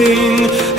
everything.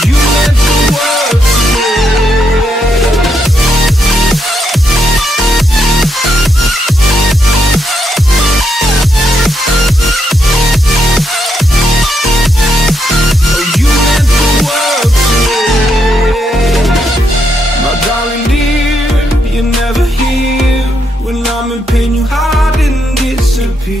I'm pain, you hide and disappear.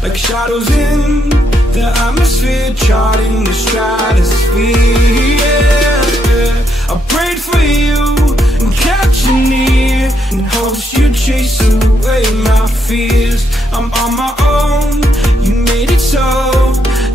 Like shadows in the atmosphere, charting the stratosphere. Yeah, yeah. I prayed for you and kept you near in hopes you'd chase away my fears. I'm on my own, you made it so.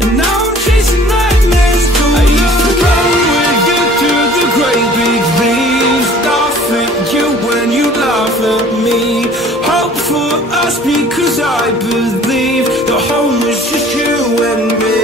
And now I'm chasing nightmares. I used to run with you through the great big leaves. Laugh at you when you laugh at me. Hope for us because I believe the home was just you and me.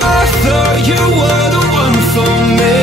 I thought you were the one for me.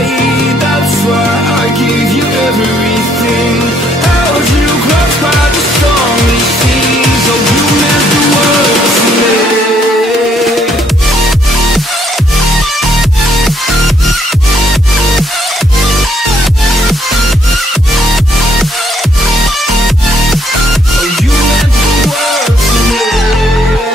That's why I gave you everything.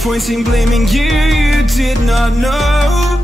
Own. No point in blaming you, you did not know.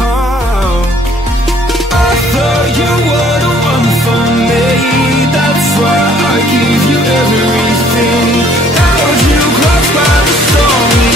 Oh. I thought you were the one for me. That's why I gave you everything. Held you close by the stormy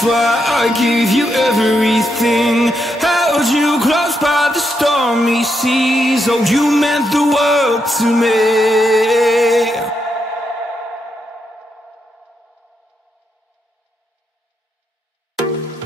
That's why I gave you everything. Held you close by the stormy seas. Oh, you meant the world to me.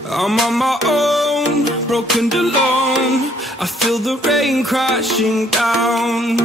I'm on my own, broken alone. I feel the rain crashing down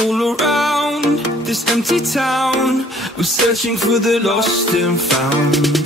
all around this empty town. I'm searching for the lost and found.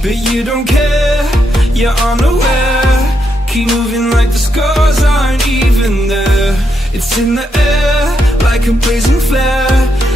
But you don't care, you're unaware. Keep moving like the scars aren't even there. It's in the air, like a blazing flare.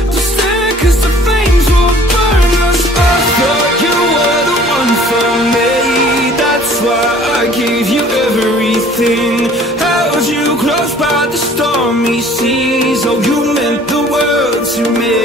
Don't stare cause the flames will burn us. I thought you were the one for me. That's why I gave you everything. Held you close by the stormy seas. Oh, you meant the world to me.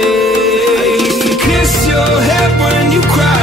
I used to kiss your head when you cried.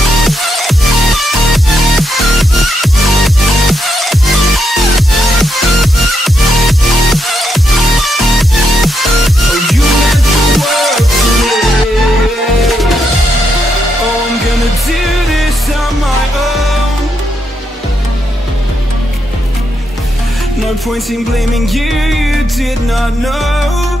no point in blaming you, you did not know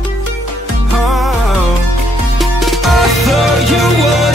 oh. I thought you would